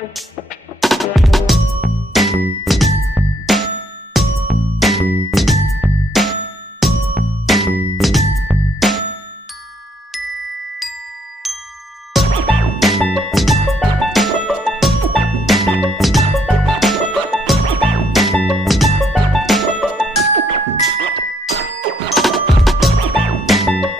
Bye.